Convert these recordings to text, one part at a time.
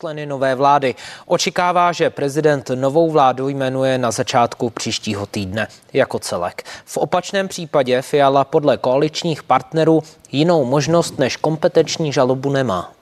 členy nové vlády. Očekává, že prezident novou vládu jmenuje na začátku příštího týdne jako celek. V opačném případě Fiala podle koaličních partnerů jinou možnost než kompetenční žalobu nemá.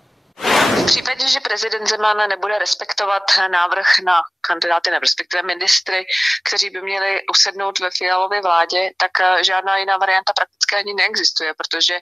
V případě, že prezident Zeman nebude respektovat návrh na kandidáty, nebo respektive ministry, kteří by měli usednout ve Fialově vládě, tak eh, žádná jiná varianta prakticky ani neexistuje, protože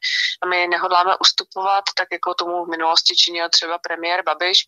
my nehodláme ustupovat, tak jako tomu v minulosti činil třeba premiér Babiš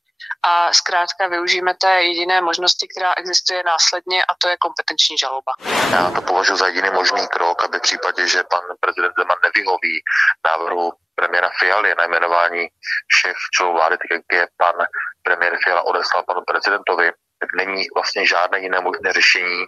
a zkrátka využijeme té jediné možnosti, která existuje následně a to je kompetenční žaloba. Já to považuji za jediný možný krok, aby v případě, že pan prezident Zeman nevyhoví návrhu premiéra Fialy na jmenování všech členů vlády, tak jak je pan premiér Fiala odeslal panu prezidentovi, tak není vlastně žádné jiné možné řešení,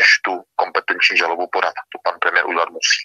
než tu kompetenční žalobu podat. Tu pan premiér udělat musí.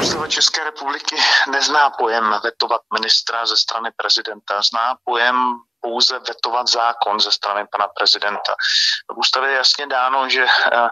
Ústava České republiky nezná pojem vetovat ministra ze strany prezidenta, zná pojem pouze vetovat zákon ze strany pana prezidenta. V ústavě je jasně dáno, že eh,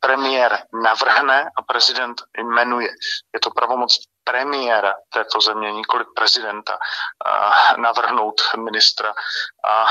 premiér navrhne a prezident jmenuje. Je to pravomoc premiéra této země, nikoli prezidenta, navrhnout ministra. A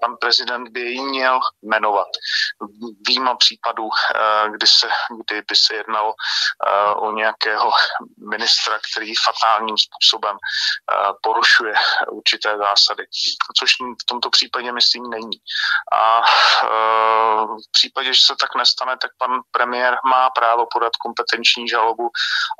pan prezident by ji měl jmenovat. Výjima případů, kdy, se, kdy by se jednalo o nějakého ministra, který fatálním způsobem porušuje určité zásady, což v tomto případě myslím není. A v případě, že se tak nestane, tak pan premiér má právo podat kompetenční žalobu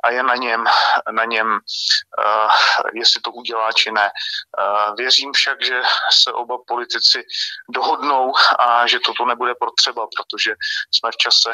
a je na něm, na něm, uh, jestli to udělá či ne. Uh, věřím však, že se oba politici dohodnou a že toto nebude potřeba, protože jsme v čase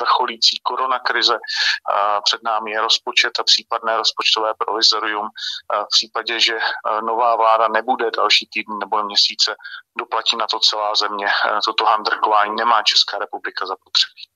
vrcholící koronakrize. Před námi je rozpočet a případné rozpočtové provizorium. Uh, v případě, že nová vláda nebude další týdny nebo měsíce, doplatí na to celá země. Toto handrkování nemá Česká republika zapotřebí.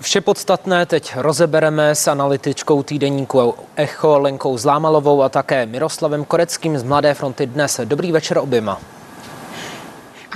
Vše podstatné teď rozebereme s analytičkou týdeníku Echo Lenkou Zlámalovou a také Miroslavem Koreckým z Mladé fronty dnes. Dobrý večer oběma.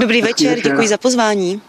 Dobrý večer, děkuji za pozvání.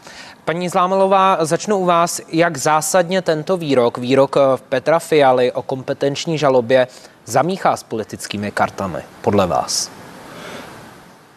Paní Zlámalová, začnu u vás. Jak zásadně tento výrok, výrok Petra Fialy o kompetenční žalobě, zamíchá s politickými kartami podle vás?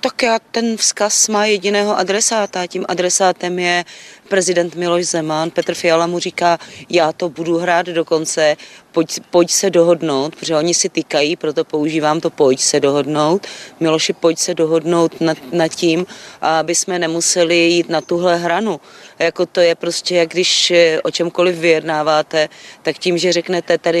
Tak já ten vzkaz má jediného adresáta. Tím adresátem je prezident Miloš Zeman. Petr Fiala mu říká, já to budu hrát do konce, pojď, pojď se dohodnout, protože oni si týkají, proto používám to pojď se dohodnout. Miloši, pojď se dohodnout nad, nad tím, aby jsme nemuseli jít na tuhle hranu. Jako to je prostě, jak když eh, o čemkoliv vyjednáváte, tak tím, že řeknete, tady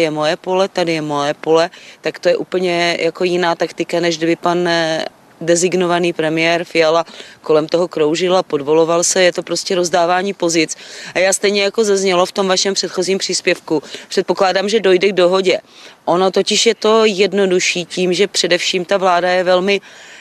je moje pole, tady je moje pole, tak to je úplně jako jiná taktika, než kdyby pan eh, dezignovaný premiér Fiala kolem toho kroužil a podvoloval se, je to prostě rozdávání pozic. A já stejně jako zaznělo v tom vašem předchozím příspěvku, předpokládám, že dojde k dohodě. Ono totiž je to jednodušší tím, že především ta vláda je velmi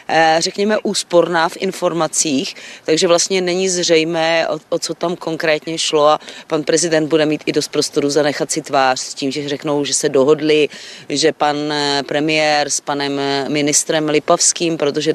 Eh, řekněme, úsporná v informacích, takže vlastně není zřejmé, o, o co tam konkrétně šlo a pan prezident bude mít i dost prostoru zanechat si tvář s tím, že řeknou, že se dohodli, že pan eh, premiér s panem eh, ministrem Lipavským, protože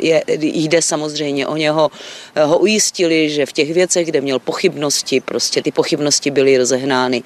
je, jde samozřejmě o něho, ho ujistili, že v těch věcech, kde měl pochybnosti, prostě ty pochybnosti byly rozehnány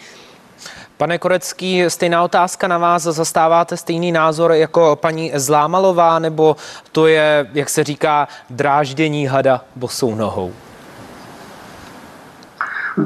Pane Korecký, stejná otázka na vás. Zastáváte stejný názor jako paní Zlámalová, nebo to je, jak se říká, dráždění hada bosou nohou?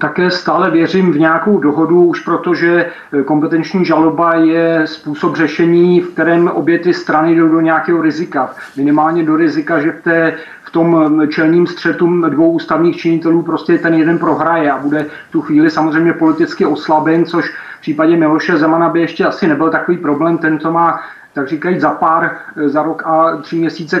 Také stále věřím v nějakou dohodu, už protože kompetenční žaloba je způsob řešení, v kterém obě ty strany jdou do nějakého rizika. Minimálně do rizika, že v, té, v tom čelním střetu dvou ústavních činitelů prostě ten jeden prohraje a bude tu chvíli samozřejmě politicky oslaben, což v případě Miloše Zemana by ještě asi nebyl takový problém, ten, co má tak říkají za pár, za rok a tři měsíce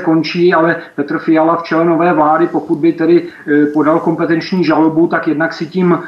končí, ale Petr Fiala v čele nové vlády, pokud by tedy eh, podal kompetenční žalobu, tak jednak si tím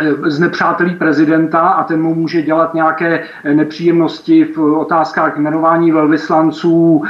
Eh, znepřátelí prezidenta a ten mu může dělat nějaké nepříjemnosti v otázkách jmenování velvyslanců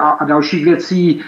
a, dalších věcí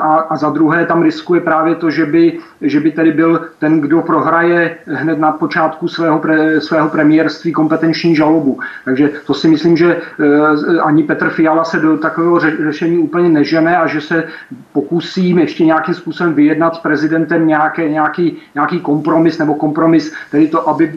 a, a za druhé tam riskuje právě to, že by, že by tedy byl ten, kdo prohraje hned na počátku svého, pre, svého premiérství kompetenční žalobu. Takže to si myslím, že ani Petr Fiala se do takového řešení úplně nežene a že se pokusí ještě nějakým způsobem vyjednat s prezidentem nějaké, nějaký, nějaký kompromis nebo kompromis tedy to, aby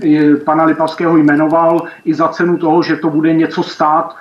pana Lipavského jmenoval i za cenu toho, že to bude něco stát,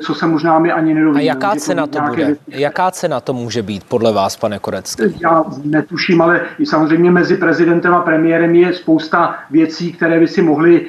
co se možná mi ani nedovíme. A jaká cena to bude? Věci. Jaká cena to může být podle vás, pane Korecký? Já netuším, ale samozřejmě mezi prezidentem a premiérem je spousta věcí, které by si mohli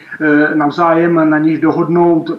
navzájem na nich dohodnout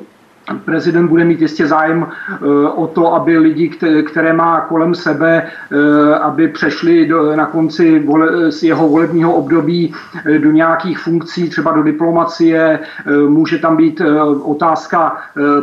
Prezident bude mít jistě zájem eh, o to, aby lidi, které má kolem sebe, eh, aby přešli do, na konci vole, z jeho volebního období eh, do nějakých funkcí, třeba do diplomacie. Může tam být otázka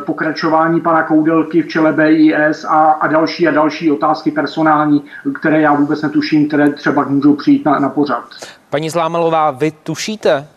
pokračování pana Koudelky v čele BIS a, a další a další otázky personální, které já vůbec netuším, které třeba můžou přijít na, na pořad. Paní Zlámelová, vy tušíte,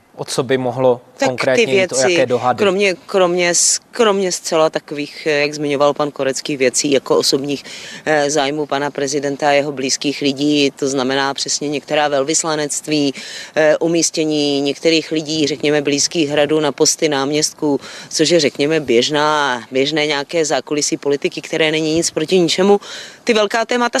o co by mohlo tak konkrétně ty věci, to, jaké dohady? Kromě, kromě, kromě zcela takových, eh, jak zmiňoval pan Korecký, věcí jako osobních eh, zájmů pana prezidenta a jeho blízkých lidí, to znamená přesně některá velvyslanectví, eh, umístění některých lidí, řekněme, blízkých hradů na posty náměstků, což je, řekněme, běžná, běžné nějaké zákulisí politiky, které není nic proti ničemu. Ty velká témata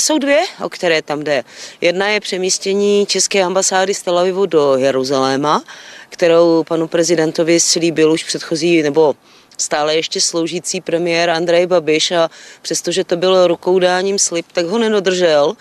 jsou dvě, o které tam jde. Jedna je přemístění České ambasády z Tel Avivu do Jeruzaléma, kterou panu prezidentovi slíbil už předchozí nebo stále ještě sloužící premiér Andrej Babiš a přestože to byl rukoudáním slib, tak ho nedodržel.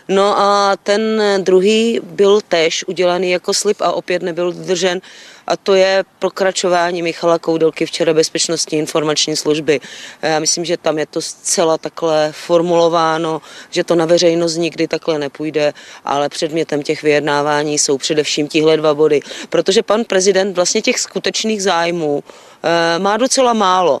No a ten druhý byl tež udělaný jako slib a opět nebyl dodržen a to je pokračování Michala Koudelky včera bezpečnostní informační služby. Já myslím, že tam je to zcela takhle formulováno, že to na veřejnost nikdy takhle nepůjde, ale předmětem těch vyjednávání jsou především tihle dva body, protože pan prezident vlastně těch skutečných zájmů eh, má docela málo.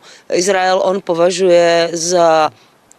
Izrael on považuje za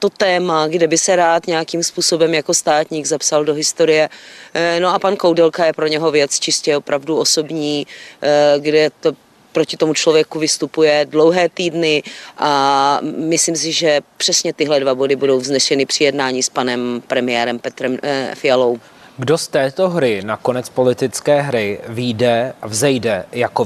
to téma, kde by se rád nějakým způsobem jako státník zapsal do historie. Eh, no a pan Koudelka je pro něho věc čistě opravdu osobní, eh, kde to proti tomu člověku vystupuje dlouhé týdny a myslím si, že přesně tyhle dva body budou vznešeny při jednání s panem premiérem Petrem eh, Fialou. Kdo z této hry, na konec politické hry, výjde a vzejde jako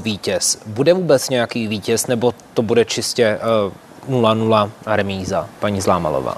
vítěz? Bude vůbec nějaký vítěz, nebo to bude čistě 0-0 remíza, paní Zlámalová.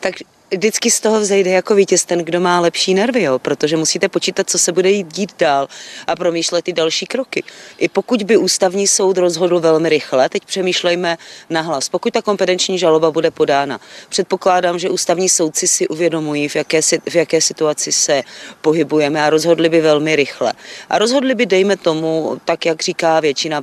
Tak vždycky z toho vzejde jako vítěz ten, kdo má lepší nervy, jo? protože musíte počítat, co se bude dít dál a promýšlet ty další kroky. I pokud by ústavní soud rozhodl velmi rychle, teď přemýšlejme nahlas, pokud ta kompetenční žaloba bude podána, předpokládám, že ústavní soudci si uvědomují, v jaké, v jaké situaci se pohybujeme a rozhodli by velmi rychle. A rozhodli by, dejme tomu, tak jak říká většina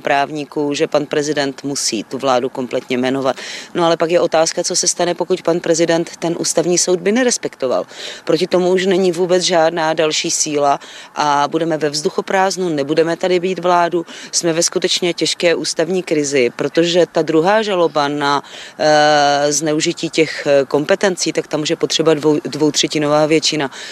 právníků, že pan prezident musí tu vládu kompletně jmenovat. No ale pak je otázka, co se stane, pokud pan prezident ten ústavní ústavní soud by nerespektoval. Proti tomu už není vůbec žádná další síla a budeme ve vzduchoprázdnu, nebudeme tady být vládu, jsme ve skutečně těžké ústavní krizi, protože ta druhá žaloba na e, zneužití těch eh, kompetencí, tak tam může potřeba dvou, dvoutřetinová většina,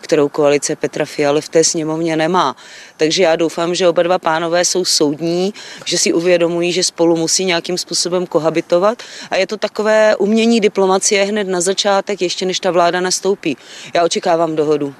kterou koalice Petra Fialy v té sněmovně nemá. Takže já doufám, že oba dva pánové jsou soudní, že si uvědomují, že spolu musí nějakým způsobem kohabitovat a je to takové umění diplomacie hned na začátek, ještě než ta vláda nastoupí. Já očekávám dohodu.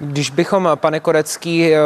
Když bychom, pane Korecký, eh,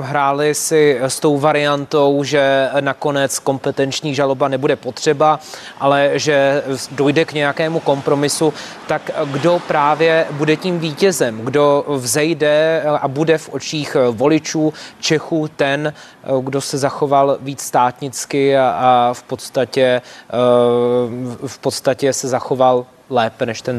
hráli si s tou variantou, že nakonec kompetenční žaloba nebude potřeba, ale že dojde k nějakému kompromisu, tak kdo právě bude tím vítězem? Kdo vzejde a bude v očích voličů Čechů ten, eh, kdo se zachoval víc státnicky a v podstatě, eh, v podstatě se zachoval lépe než ten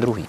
druhý?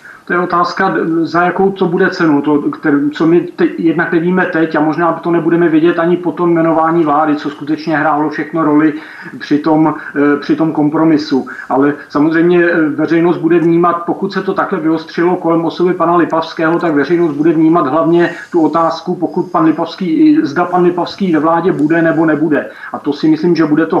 To je otázka, za jakou to bude cenu, to, který, co my te, jednak nevíme teď a možná to nebudeme vědět ani po tom jmenování vlády, co skutečně hrálo všechno roli při tom, eh, při tom kompromisu. Ale samozřejmě eh, veřejnost bude vnímat, pokud se to takhle vyostřilo kolem osoby pana Lipavského, tak veřejnost bude vnímat hlavně tu otázku, pokud pan Lipavský, zda pan Lipavský ve vládě bude nebo nebude. A to si myslím, že bude to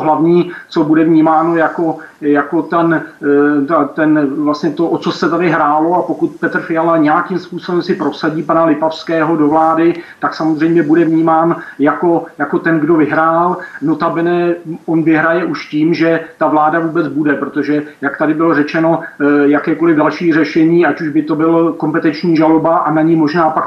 hlavní, co bude vnímáno jako, jako ten, eh, ten vlastně to, o co se tady hrálo a pokud Petr Fiala nějakým způsobem si prosadí pana Lipavského do vlády, tak samozřejmě bude vnímán jako, jako ten, kdo vyhrál. Notabene on vyhraje už tím, že ta vláda vůbec bude, protože, jak tady bylo řečeno, eh, jakékoliv další řešení, ať už by to byl kompetenční žaloba a na ní možná pak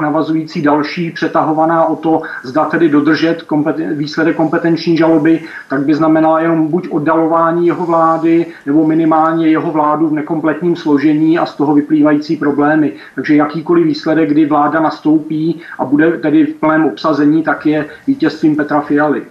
navazující další přetahovaná o to, zda tedy dodržet kompeten, výsledek kompetenční žaloby, tak by znamenala jenom buď oddalování jeho vlády, nebo minimálně jeho vládu v nekompletním složení a z toho vyplývající problémy. Takže jakýkoliv výsledek, kdy vláda nastoupí a bude tedy v plném obsazení, tak je vítězstvím Petra Fialy.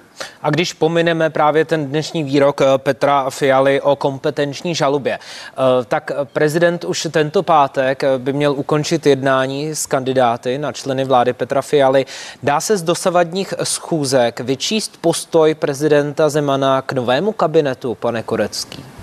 A když pomineme právě ten dnešní výrok eh, Petra Fialy o kompetenční žalobě, eh, tak prezident už tento pátek eh, by měl ukončit jednání s kandidáty na členy vlády Petra Fialy. Dá se z dosavadních schůzek vyčíst postoj prezidenta Zemana k novému kabinetu, pane Korecký?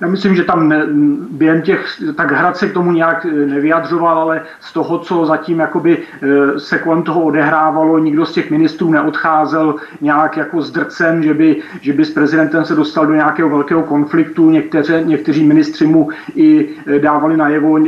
Já myslím, že tam ne, během těch, tak Hrad se k tomu nějak eh, nevyjadřoval, ale z toho, co zatím jakoby eh, se kolem toho odehrávalo, nikdo z těch ministrů neodcházel nějak jako zdrcen, že by, že by s prezidentem se dostal do nějakého velkého konfliktu. Někteře, někteří ministři mu i eh, dávali najevo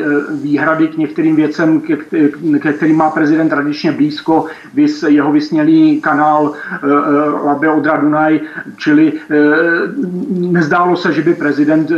výhrady k některým věcem, ke, ke kterým má prezident tradičně blízko, vys, jeho vysnělý kanál Labe Odra Dunaj, čili nezdálo se, že by prezident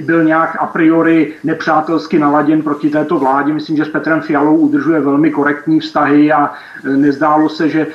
byl nějak a priori nepřátelsky naladěn proti této vládě. Myslím, že s Petrem Fialou udržuje velmi korektní vztahy a e, nezdálo se, že,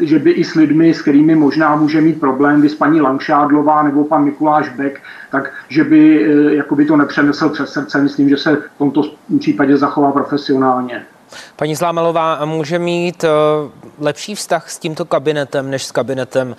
že by i s lidmi, s kterými možná může mít problém, vy s paní Langšádlová nebo pan Mikuláš Beck, tak že by e, jakoby to nepřenesl přes srdce. Myslím, že se v tomto případě zachová profesionálně. Paní Zlámelová může mít e, lepší vztah s tímto kabinetem než s kabinetem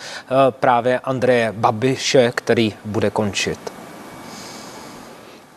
právě Andreje Babiše, který bude končit?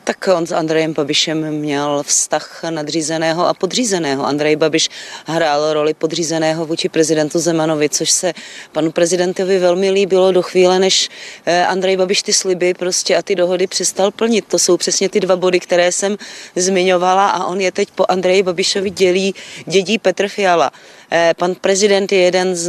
Tak on s Andrejem Babišem měl vztah nadřízeného a podřízeného. Andrej Babiš hrál roli podřízeného vůči prezidentu Zemanovi, což se panu prezidentovi velmi líbilo do chvíle, než eh, Andrej Babiš ty sliby prostě a ty dohody přestal plnit. To jsou přesně ty dva body, které jsem zmiňovala a on je teď po Andreji Babišovi dělí dědí Petr Fiala. Eh, pan prezident je jeden z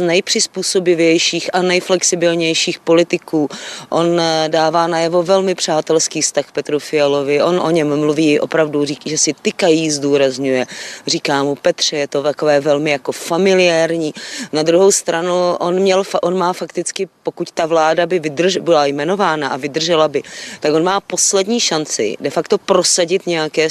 nejpřizpůsobivějších a nejflexibilnějších politiků. On eh, dává najevo velmi přátelský vztah Petru Fialovi. On o něm mluví opravdu, říká, že si tykají, zdůrazňuje. Říká mu Petře, je to takové velmi jako familiární. Na druhou stranu on, měl, on má fakticky, pokud ta vláda by vydrž, byla jmenována a vydržela by, tak on má poslední šanci de facto prosadit nějaké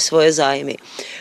svoje zájmy.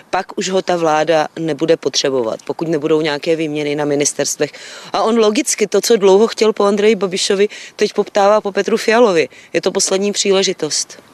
Pak už ho ta vláda nebude potřebovat, pokud nebudou nějaké výměny na ministerstvech. A on logicky to, co dlouho chtěl po Andreji Babišovi, teď poptává po Petru Fialovi. Je to poslední příležitost.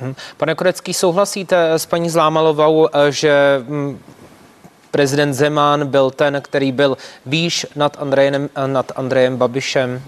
Hm. Pane Korecký, souhlasíte s paní Zlámalovou, eh, že hm, prezident Zeman byl ten, který byl výš nad Andrejem, nad Andrejem Babišem?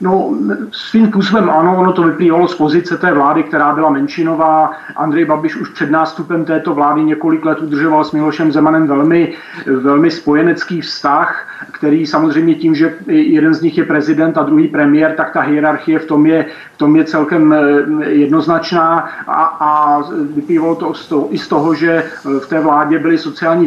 No, svým způsobem ano, ono to vyplývalo z pozice té vlády, která byla menšinová. Andrej Babiš už před nástupem této vlády několik let udržoval s Milošem Zemanem velmi, velmi spojenecký vztah, který samozřejmě tím, že jeden z nich je prezident a druhý premiér, tak ta hierarchie v tom je, v tom je celkem eh, jednoznačná a, a vyplývalo to z toho, i z toho, že eh, v té vládě byli sociální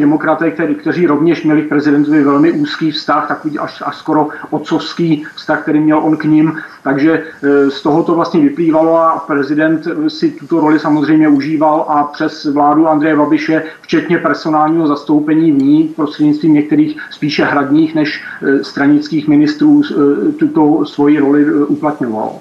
demokraté, který, kteří rovněž měli k prezidentovi velmi úzký vztah, takový až, až skoro otcovský vztah, který měl on k ním, takže e, z toho to vlastně vyplývalo a prezident si tuto roli samozřejmě užíval a přes vládu Andreje Babiše, včetně personálního zastoupení v ní, prostřednictvím některých spíše hradních než e, stranických ministrů, e, tuto svoji roli uplatňoval.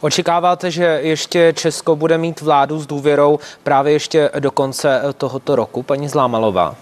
Očekáváte, že ještě Česko bude mít vládu s důvěrou právě ještě do konce tohoto roku, paní Zlámalová?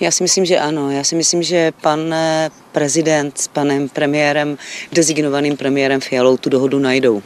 Já si myslím, že ano. Já si myslím, že pan eh, prezident s panem premiérem, designovaným premiérem Fialou tu dohodu najdou.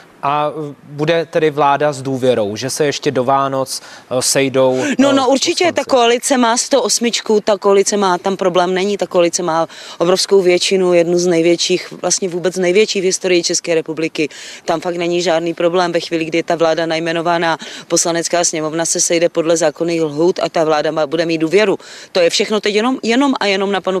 A bude tedy vláda s důvěrou, že se ještě do Vánoc eh, sejdou? No, no eh, určitě poslanci. ta koalice má 108, ta koalice má, tam problém není, ta koalice má obrovskou většinu, jednu z největších, vlastně vůbec největší v historii České republiky. Tam fakt není žádný problém. Ve chvíli, kdy ta vláda najmenovaná poslanecká sněmovna se sejde podle zákonných lhůt a ta vláda má, bude mít důvěru. To je všechno teď jenom, jenom a jenom na panu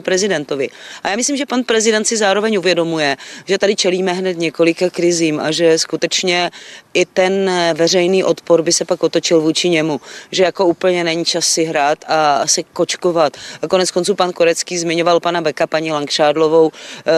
prezidentovi. A já myslím, že pan prezident si zároveň uvědomuje, že tady čelíme hned několika krizím a že skutečně skutečně i ten veřejný odpor by se pak otočil vůči němu, že jako úplně není čas si hrát a se kočkovat. A konec konců pan Korecký zmiňoval pana Beka, paní Langšádlovou,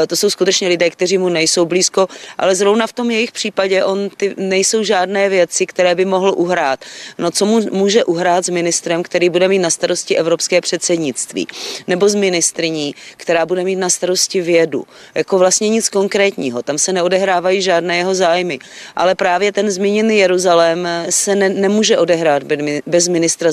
e, to jsou skutečně lidé, kteří mu nejsou blízko, ale zrovna v tom jejich případě on ty nejsou žádné věci, které by mohl uhrát. No co mu může uhrát s ministrem, který bude mít na starosti evropské předsednictví, nebo s ministriní, která bude mít na starosti vědu. Jako vlastně nic konkrétního, tam se neodehrávají žádné jeho zájmy ale právě ten zmíněný Jeruzalém se ne, nemůže odehrát bez ministra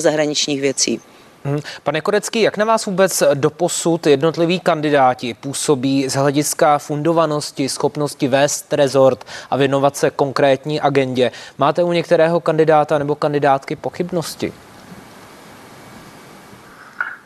zahraničních věcí. Hmm. Pane Korecký, jak na vás vůbec doposud jednotliví kandidáti působí z hlediska fundovanosti, schopnosti vést rezort a věnovat se konkrétní agendě? Máte u některého kandidáta nebo kandidátky pochybnosti?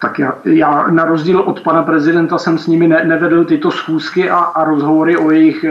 Tak já, já na rozdíl od pana prezidenta jsem s nimi ne, nevedl tyto schůzky a, a rozhovory o jejich,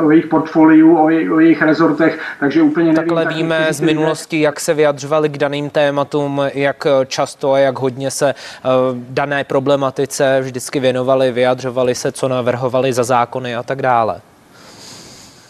o jejich portfoliu, o, jej, o jejich rezortech, takže úplně nevím. Takhle víme z minulosti, jak se vyjadřovali k daným tématům, jak často a jak hodně se uh, dané problematice vždycky věnovali, vyjadřovali se, co navrhovali za zákony a tak dále.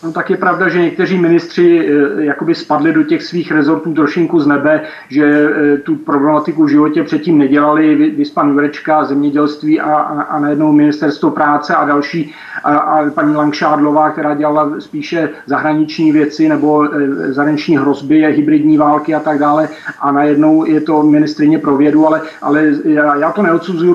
No tak je pravda, že někteří ministři eh, jakoby spadli do těch svých rezortů trošinku z nebe, že eh, tu problematiku v životě předtím nedělali. Vyspan Jurečka, zemědělství a, a, a najednou ministerstvo práce a další a, a paní Langšádlová, která dělala spíše zahraniční věci nebo eh, zahraniční hrozby, hybridní války a tak dále a najednou je to ministrině pro vědu, ale, ale já, já to neodsuzuju,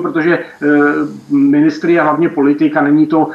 protože ministr je hlavně politik a není to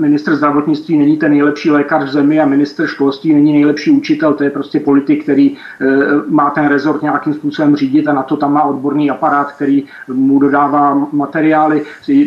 minister zdravotnictví, není ten nejlepší lékař zemi a minister školství není nejlepší učitel, to je prostě politik, který eh, má ten rezort nějakým způsobem řídit a na to tam má odborný aparát, který mu dodává materiály.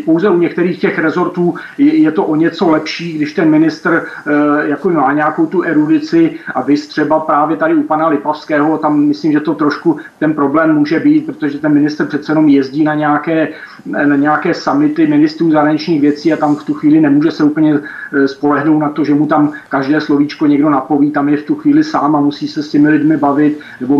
Pouze u některých těch rezortů je to o něco lepší, když ten minister eh, jako má nějakou tu erudici a vy třeba právě tady u pana Lipavského, tam myslím, že to trošku ten problém může být, protože ten minister přece jenom jezdí na nějaké, na nějaké samity ministrů zahraničních věcí a tam v tu chvíli nemůže se úplně eh, spolehnout na to, že mu tam každé slovíčko někdo napoví, tam je v tu chvíli sám a musí se s těmi lidmi bavit, nebo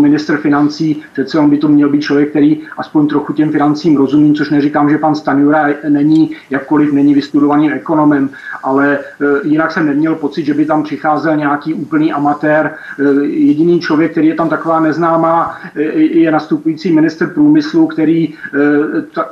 minister financí, přece on by to měl být člověk, který aspoň trochu těm financím rozumí, což neříkám, že pan Stanjura není, jakkoliv není vystudovaným ekonomem, ale e, jinak jsem neměl pocit, že by tam přicházel nějaký úplný amatér. E, jediný člověk, který je tam taková neznámá, e, je nastupující minister průmyslu, který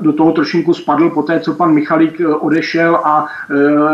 do toho trošinku spadl po té, co pan Michalík odešel a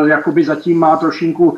jakoby zatím má trošinku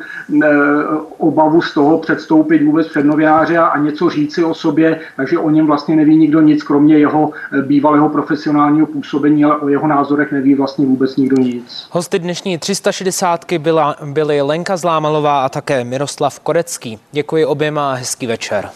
obavu z toho předstoupit vůbec před novináře a, něco říci o sobě, takže o něm vlastně neví nikdo nic, kromě jeho eh, bývalého profesionálního působení, ale o jeho názorech neví vlastně vůbec nikdo nic. Hosty dnešní 360 byla, byly Lenka Zlámalová a také Miroslav Korecký. Děkuji oběma a hezký večer.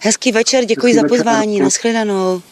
Hezký večer, děkuji hezký za pozvání, nashledanou.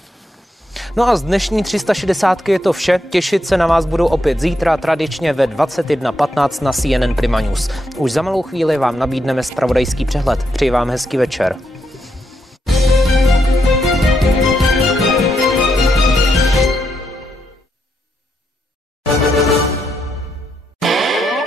No a z dnešní 360 je to vše. Těšit se na vás budou opět zítra, tradičně ve 21.15 na CNN Prima News. Už za malou chvíli vám nabídneme spravodajský přehled. Přeji vám hezký večer.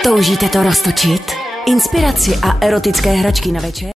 Toužíte to roztočit? Inspiraci a erotické hračky na večer?